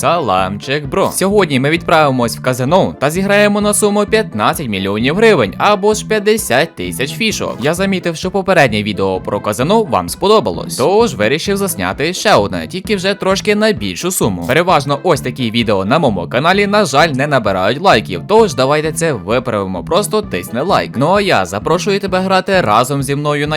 Саламчик, бро. Сьогодні ми відправимось в казино та зіграємо на суму 15 мільйонів гривень або ж 50 тисяч фішок. Я замітив, що попереднє відео про казино вам сподобалось. Тож вирішив засняти ще одне, тільки вже трошки на більшу суму. Переважно ось такі відео на моєму каналі, на жаль, не набирають лайків. Тож давайте це виправимо. Просто тисни лайк. Ну а я запрошую тебе грати разом зі мною на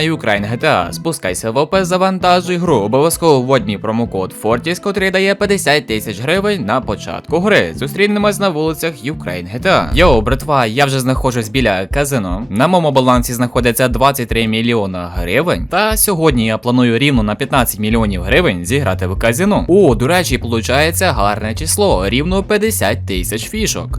Ukraine GTA. Спускайся в ОП, завантажуй гру. Обов'язково вводь мій промокод Fortis, котрий дає 50 тисяч гривень на початку гри. Зустрінемось на вулицях Ukraine GTA. Йоу, братва, я вже знаходжусь біля казино. На моєму балансі знаходиться 23 мільйона гривень. Та сьогодні я планую рівно на 15 мільйонів гривень зіграти в казино. О, до речі, виходить гарне число, рівно 50 тисяч фішок.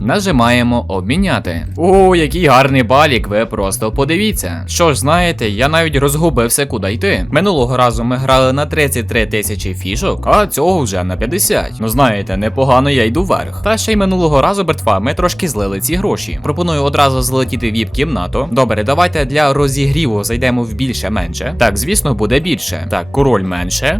Нажимаємо обміняти. О, який гарний балік, ви просто подивіться. Що ж, знаєте, я навіть розгубився, куди йти. Минулого разу ми грали на 33 тисячі фішок, а цього вже на 50. Ну знаєте, непогано я йду вверх. Та ще й минулого разу, братва, ми трошки злили ці гроші. Пропоную одразу злетіти в віп-кімнату. Добре, давайте для розігріву зайдемо в більше-менше. Так, звісно, буде більше. Так, король менше,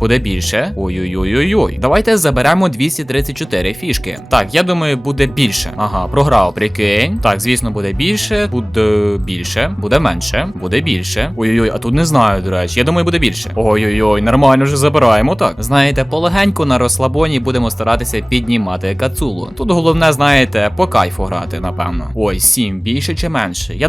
буде більше. Ой-ой-ой-ой-ой. Давайте заберемо 234 фішки. Так, я думаю, буде більше. Ага, програв, прикинь. Так, звісно, буде більше, буде більше, буде менше, буде більше. Ой-ой-ой, а тут не знаю, до речі. Я думаю, буде більше. Ой-ой-ой, нормально вже забираємо, так. Знаєте, полегеньку на розслабоні будемо старатися піднімати кацулу. Тут головне, знаєте, по кайфу грати, напевно. Ой, 7, більше чи менше? Я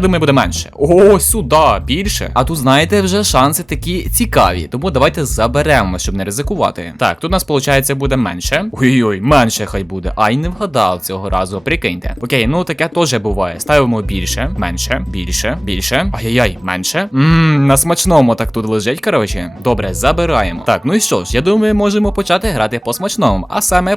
думаю, буде менше. О, сюди, більше. А тут, знаєте, вже шанси такі цікаві. Тому давайте заберемо, щоб не ризикувати. Так, тут у нас, виходить, буде менше. Ой-ой, менше хай буде. Ай, не вгадав цього разу, прикиньте. Окей, ну таке теж буває. Ставимо більше, менше, більше, більше. Ай-яй-яй, менше. Ммм, на смачному так тут лежить, коротше. Добре, забираємо. Так, ну і що ж, я думаю, можемо почати грати по смачному, а саме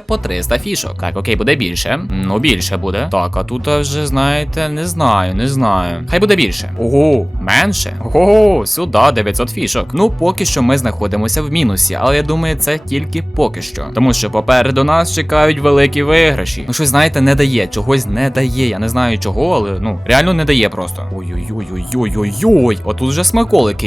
по 300 фішок. Так, окей, буде більше. Ну, більше буде. Так, а тут вже, знаєте, не знаю, не знаю. Хай буде більше. Ого, менше. Ого, сюди 900 фішок. Ну, поки що ми знаходимося в мінусі, але я думаю, це тільки поки що. Тому що попереду нас чекають великі виграші. Ну, щось, знаєте, не дає, чогось не дає. Я не знаю чого, але ну, реально не дає просто. Ой-ой-ой-ой-ой-ой. Отут вже смаколики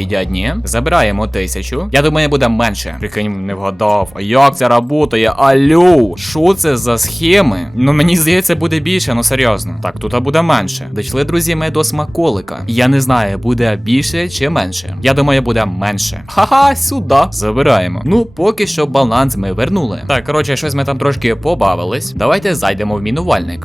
їдять, ні? Забираємо тисячу. Я думаю, буде менше. Прикинь, не вгадав. А як це работає? Алло, що це за схеми? Ну мені здається, буде більше, ну серйозно. Так, тут буде менше. Дійшли, друзі, ми до смаколика. Я не знаю, буде більше чи менше. Я думаю, буде менше. Ха-ха, сюди. Забираємо. Ну, поки що баланс ми вернули. Так, коротше, щось ми там трошки побавились. Давайте зайдемо в мінувальник.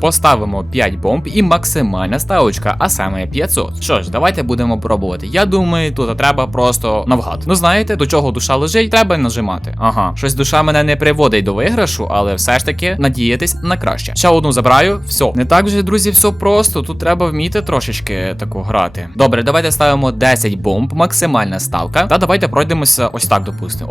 Поставимо 5 бомб і максимальна ставочка, а саме 500. Що ж, давайте будемо пробувати. Я думаю, тут треба просто навгад. Ну знаєте, до чого душа лежить, треба нажимати. Ага, щось душа мене не приводить до виграшу, але все ж таки надіятись на краще. Ще одну забираю, все. Не так вже, друзі, все просто. Тут треба вміти трошечки таку грати. Добре, давайте ставимо 10 бомб, максимальна ставка. Та давайте пройдемося ось так, допустимо.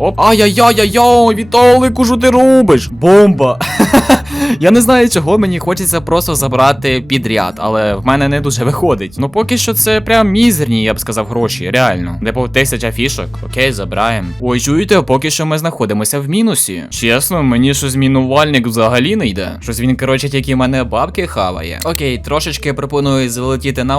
Оп. Ай-яй-яй-яй-яй, Віталику, що ти робиш? Бомба. Я не знаю, чого мені хочеться просто забрати підряд, але в мене не дуже виходить. Ну поки що це прям мізерні, я б сказав, гроші, реально. Де по тисяча фішок. Окей, забираємо. Ой, чуєте, поки що ми знаходимося в мінусі. Чесно, мені щось мінувальник взагалі не йде. Щось він, коротше, тільки мене бабки хаває. Окей, трошечки пропоную залетіти на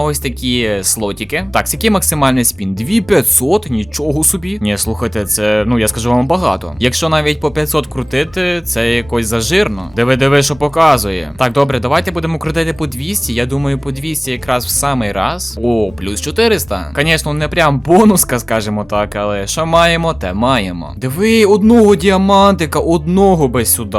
ось такі слотики. Так, який максимальний спін? 2500, нічого собі. Ні, слухайте, це, ну я скажу вам багато. Якщо навіть по 500 крутити, це якось зажирно. Диви, диви, що показує. Так, добре, давайте будемо крутити по 200. Я думаю, по 200 якраз в самий раз. О, плюс 400. Звісно, не прям бонуска, скажімо так, але що маємо, те маємо. Диви, одного діамантика, одного би сюди.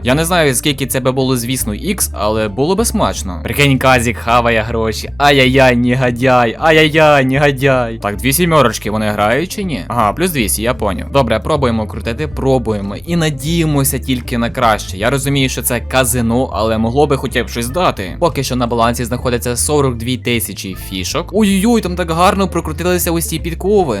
Я не знаю, скільки це би було, звісно, ікс, але було би смачно. Прикинь, казік хаває гроші. Ай-яй-яй, негодяй, ай-яй-яй, негодяй. Так, дві сімерочки вони грають чи ні? Ага, плюс 200, я поняв. Добре, пробуємо крутити, пробуємо. І надіємося тільки на краще. Я розумію, що це казино, але могло би хоча б щось дати. Поки що на балансі знаходиться 42 тисячі фішок. Ой-ой-ой, там так гарно прокрутилися ці підкови.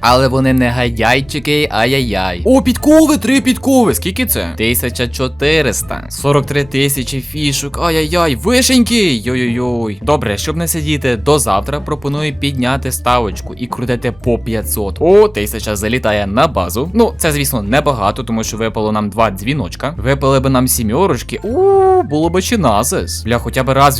Але вони не гадяйчики, ай-яй-яй. О, підкови, три підкови. Скільки це? 1400. 43 тисячі фішок. Ай-яй-яй, вишеньки. Йой-йой-йой. Добре, щоб не сидіти до завтра, пропоную підняти ставочку і крутити по 500. О, тисяча залітає на базу. Ну, це, звісно, небагато, тому що випало нам два дзвіночка. Випали би нам сімерочки. У, Було би чи назис. Бля, хоча б раз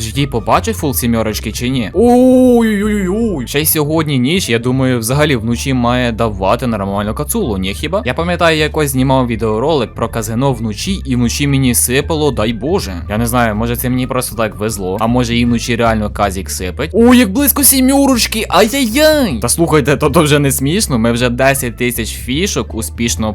в житті побачить фул сімерочки чи ні. Ой-ой-ой. Ще й сьогодні ніч, я думаю, взагалі вночі має давати нормальну кацулу, ні хіба? Я пам'ятаю, якось знімав відеоролик про казино вночі, і вночі мені сипало, дай Боже. Я не знаю, може це мені просто так везло, а може і вночі реально казік сипить. Ой, як близько сімерочки, ай-яй-яй. Та слухайте, то, то вже не смішно. Ми вже 10 тисяч фішок успішно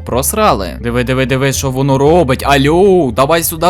просрали. Диви, диви, диви, що воно робить. Алло, давай сюди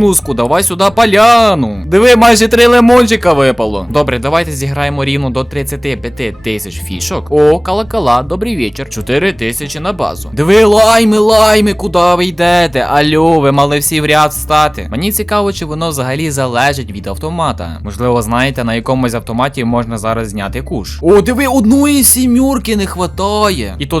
бонуску, давай сюди поляну. Диви, майже три лимончика випало. Добре, давайте зіграємо рівно до 35 тисяч фішок. О, калакала, добрий вечір. 4 тисячі на базу. Диви, лайми, лайми, куди ви йдете? Алло, ви мали всі в ряд встати. Мені цікаво, чи воно взагалі залежить від автомата. Можливо, знаєте, на якомусь автоматі можна зараз зняти куш. О, диви, одної сімюрки не хватає. І то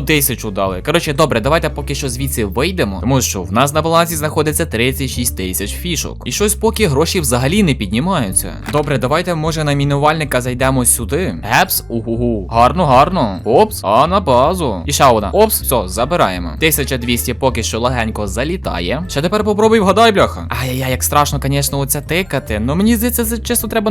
тисячу дали. Коротше, добре, давайте поки що звідси вийдемо, тому що в нас на балансі знаходиться 36 тисяч фішок. І щось поки гроші взагалі не піднімаються. Добре, давайте може на мінувальника зайдемо сюди. Епс, угу. Гарно, гарно. Опс, а на базу. І ще одна. Опс, все, забираємо. 1200 поки що легенько залітає. Ще тепер попробуй вгадай, бляха. Ай-яй, як страшно, звісно, оце тикати. Ну мені здається, це чисто треба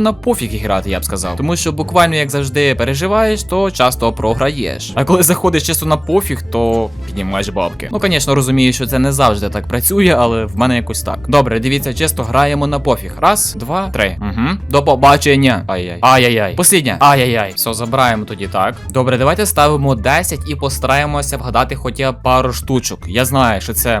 на пофіг грати, я б сказав. Тому що буквально як завжди переживаєш, то часто програєш. А коли заходиш чисто на пофіг, то піднімаєш бабки. Ну, звісно, розумію, що це не завжди так працює, але в мене якось так. Добре, дивіться, чисто граємо на пофіг. Раз, два, три. Угу. До побачення. Ай-яй. Ай-яй-яй. Послідня. Ай-яй-яй. Все, забираємо тоді так. Добре, давайте ставимо 10 і постараємося вгадати хоча б пару штучок. Я знаю, що це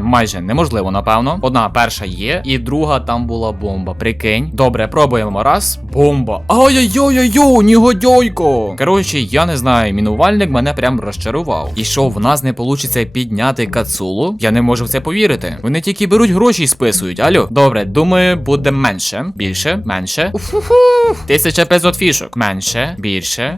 майже неможливо, напевно. Одна перша є, і друга там була бомба. Прикинь. Добре, пробуємо. Раз. Бомба. Ай-яй-яй-яй, нігодяйко. Коротше, я не знаю, мінувальник мене прям розчарував. І що в нас не вийде підняти кацулу? Я не можу в це повірити. Вони тільки беруть гроші і списують. Алло. Добре, думаю, буде менше. Більше, менше. Уфу-ху. 1500 фішок. Менше, більше,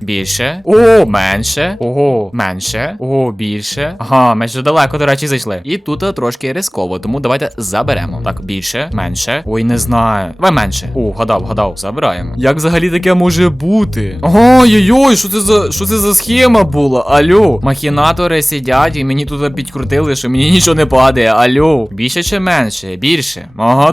більше. О, менше. Ого, менше. Ого, більше. Ага, ми ж далеко, до речі, зайшли. І тут трошки рисково, тому давайте заберемо. Так, більше, менше. Ой, не знаю. Давай менше. О, гадав, гадав, забираємо. Як взагалі таке може бути? Ой-ой-ой, що це за що це за схема була? Алло. Махінатори сидять і мені тут підкрутили, що мені нічого не падає. Алло. Більше чи менше? Більше. Ага,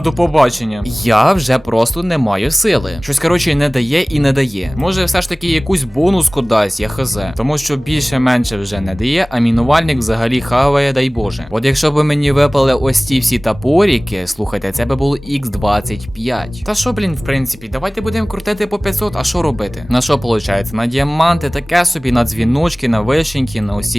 до побачення. Я вже просто не маю сили. Щось, коротше, не дає і не дає. Може, все ж таки якусь бонуску дасть, я хз. Тому що більше менше вже не дає, а мінувальник взагалі хаває, дай Боже. От якщо б мені випали ось ці всі тапоріки, слухайте, це би було X25. Та що, блін, в принципі, давайте будемо крутити по 500, а що робити? На що виходить? На діаманти, таке собі, на дзвіночки, на вишеньки, на ось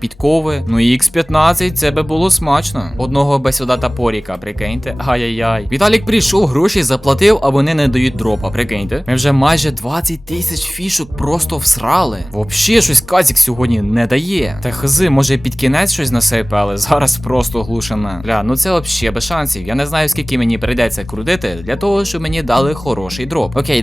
підкови. Ну і X15 це би було смачно. Одного би сюди тапоріка, прикиньте. Ай-яй-яй. Віталік прийшов, гроші заплатив, а вони не дають дропа, прикиньте. Ми вже майже 20 тисяч фішок просто всрали. Вообще щось казік сьогодні не дає. Та хзи, може під кінець щось насипали, зараз просто глушена. Бля, ну це взагалі без шансів. Я не знаю, скільки мені прийдеться крутити для того, щоб мені дали хороший дроп. Окей,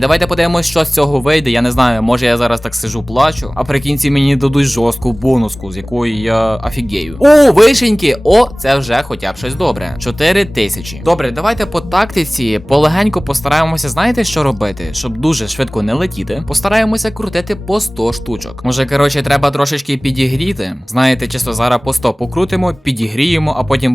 давайте подивимось, що з цього вийде. Я не знаю, може я зараз так сижу, плачу, а при кінці мені дадуть жорстку бонуску, з якої я офігею. О, вишеньки! О, це вже хоча б щось добре. 4 тисячі. Добре, давайте по тактиці полегенько постараємося, знаєте, що робити, щоб дуже швидко не летіти. Постараємося крутити по 100 штучок. Може, коротше, треба трошечки підігріти. Знаєте, чисто зараз по 100 покрутимо, підігріємо, а потім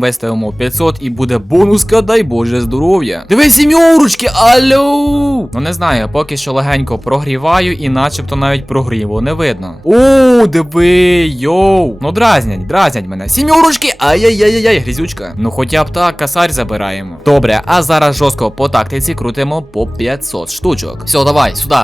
виставимо 500 і буде бонуска, дай Боже здоров'я. Дивись, сім'юрочки, алло! Ну не знаю, поки що легенько прогріваю, і начебто навіть прогріву не видно. О, диви, йоу. Ну дразнять, дразнять мене. Сім'юрочки, ай-яй-яй-яй, грізючка. Ну хоча б так, касарь забираємо. Добре, а зараз жорстко по тактиці крутимо по 500 штучок. Все, давай, сюди.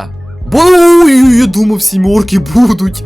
Ой, я думав, сімерки будуть.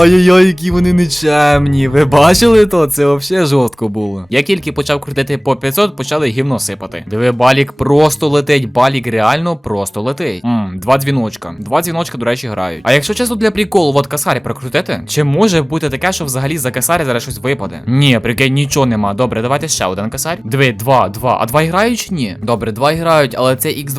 Ай-яй-яй, які вони нечемні. Ви бачили то? Це взагалі жорстко було. Я тільки почав крутити по 500, почали гівно сипати. Диви, балік просто летить, балік реально просто летить. Мм, два дзвіночка. Два дзвіночка, до речі, грають. А якщо чесно для приколу, от касарі прокрутити, чи може бути таке, що взагалі за касарі зараз щось випаде? Ні, прикинь, нічого нема. Добре, давайте ще один касарь. Диви, два, два. А два грають чи ні? Добре, два грають, але це X2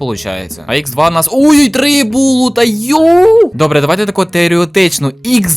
виходить. А X2 нас. Ой, три було, та йоу! Добре, давайте тако теоретично.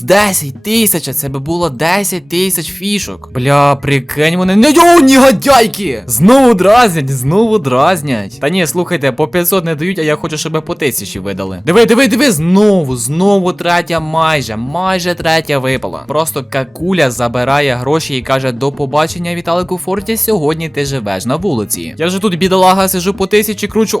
X2 10 тисяч, це би було 10 тисяч фішок. Бля, прикинь, вони не йо, негодяйки! Знову дразнять, знову дразнять. Та ні, слухайте, по 500 не дають, а я хочу, щоб по тисячі видали. Диви, диви, диви, знову, знову третя майже, майже третя випала. Просто какуля забирає гроші і каже: до побачення, Віталику Форті, сьогодні ти живеш на вулиці. Я вже тут бідолага сижу по тисячі, кручу.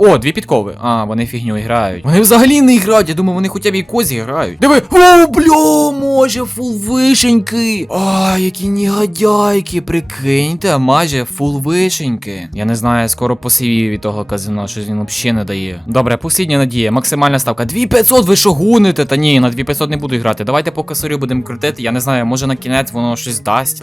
О, дві підкови. А, вони фігню грають. Вони взагалі не грають, я думаю, вони хоча б і козі грають. Диви, о, бля, може, фул вишеньки. А, які негодяйки, прикиньте, майже фул вишеньки. Я не знаю, скоро посивію від того казино, що він взагалі не дає. Добре, послідня надія, максимальна ставка. 2500, ви що гоните? Та ні, на 2500 не буду грати. Давайте по косарю будемо крутити. Я не знаю, може на кінець воно щось дасть.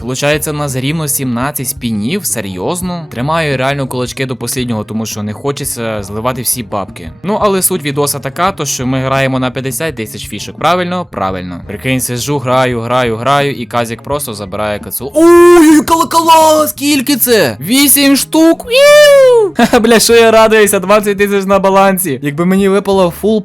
Получається, у нас рівно 17 спінів, серйозно. Тримаю реально кулачки до посліднього, тому що не хочеться зливати всі бабки. Ну, але суть відоса така, то що ми граємо на 50 тисяч фішок. Правильно? Правильно. Прикинь, сижу, граю, граю, граю, і Казік просто забирає кацулу. Ой, колокола! Скільки це? 8 штук. Віу! Ха, Бля, що я радуюся, 20 тисяч на балансі. Якби мені випала фул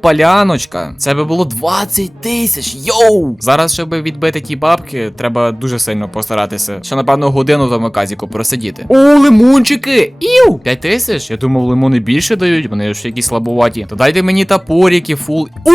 поляночка, це би було 20 тисяч. Йоу! Зараз, щоб відбити ті бабки, треба дуже сильно постаратися. Ще напевно годину в тому казіку просидіти. О, лимончики! Іу! 5 тисяч? Я думав, лимони більше дають, вони ж якісь слабуваті. То дайте мені топорики, фул. О,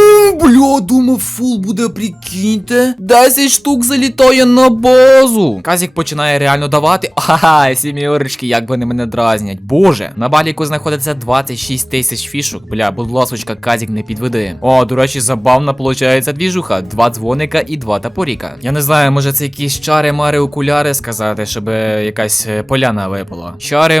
бля, думав, фул буде, прикиньте. 10 штук залітає на базу. Казік починає реально давати. Ага, сіміорочки, як вони мене дразнять. Боже, на баліку знаходиться 26 тисяч фішок. Бля, будь ласочка, Казік не підведи. О, до речі, забавна получається двіжуха. Два дзвоника і два топоріка. Я не знаю, може це якісь чари, мари, окуляри сказати, щоб е, якась е, поляна випала. Чари,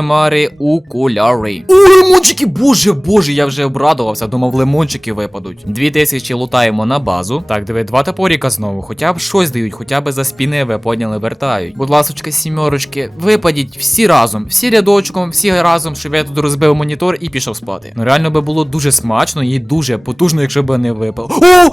мари, окуляри. О, лимончики, боже, боже, я вже обрадувався, думав, лимончики випадуть. Дві тисячі лутаємо на базу. Так, диви, два топоріка знову. Хоча б щось дають, хоча б за спіни ви поняли, вертають. Будь ласочка, сімерочки, випадіть всі разом, всі рядочком, всі разом, щоб я тут розбив монітор і пішов спати. Ну реально би було дуже смачно і дуже потужно, якщо б не випало. О!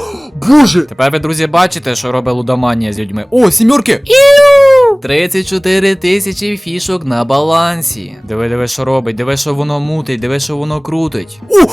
Боже! Тепер ви, друзі, бачите, що робить лудоманія з людьми. О, сімерки! Іу! 34 тисячі фішок на балансі. Диви, диви, що робить, диви, що воно мутить, диви, що воно крутить. О!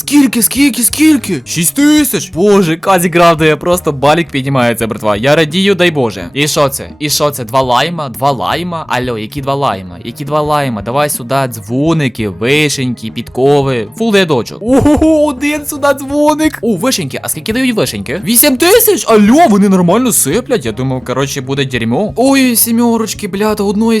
Скільки, скільки, скільки? 6 тисяч. Боже, Казік радує, просто балік піднімається, братва. Я радію, дай Боже. І що це? І що це? Два лайма? Два лайма? Алло, які два лайма? Які два лайма? Давай сюди дзвоники, вишеньки, підкови, фул рядочок. Ого, один сюди дзвоник. О, вишеньки, а скільки дають вишеньки? 8 тисяч? Алло, вони нормально сиплять. Я думав, коротше, буде дерьмо. Ой, сімерочки, бля, одної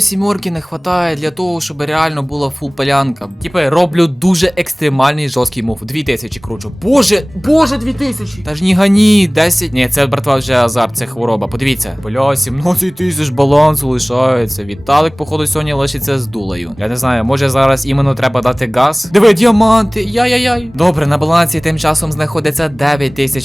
сімерки не хватає для того, щоб реально була фул полянка. Типа, роблю дуже екстремальний жорсткий мув. 2000 кручу. Боже, боже, 2000. Та ж ні гані, 10. Ні, це братва вже азарт, це хвороба. Подивіться. Бля, 17 тисяч балансу лишається. Віталик, походу, сьогодні лишиться з дулею. Я не знаю, може зараз іменно треба дати газ. Диви, діаманти, яй-яй-яй. Добре, на балансі тим часом знаходиться 9 тисяч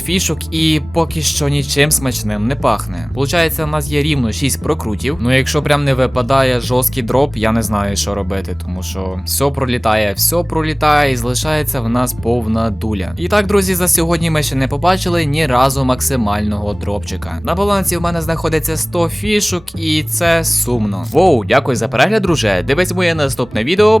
фішок і поки що нічим смачним не пахне. Получається, у нас є рівно 6 прокрутів. Ну, якщо прям не випадає жорсткий дроп, я не знаю, що робити, тому що все пролітає, все пролітає і залишається в нас повна дуля. І так, друзі, за сьогодні ми ще не побачили ні разу максимального дропчика. На балансі в мене знаходиться 100 фішок, і це сумно. Воу, дякую за перегляд, друже. Дивись моє наступне відео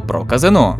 про казино.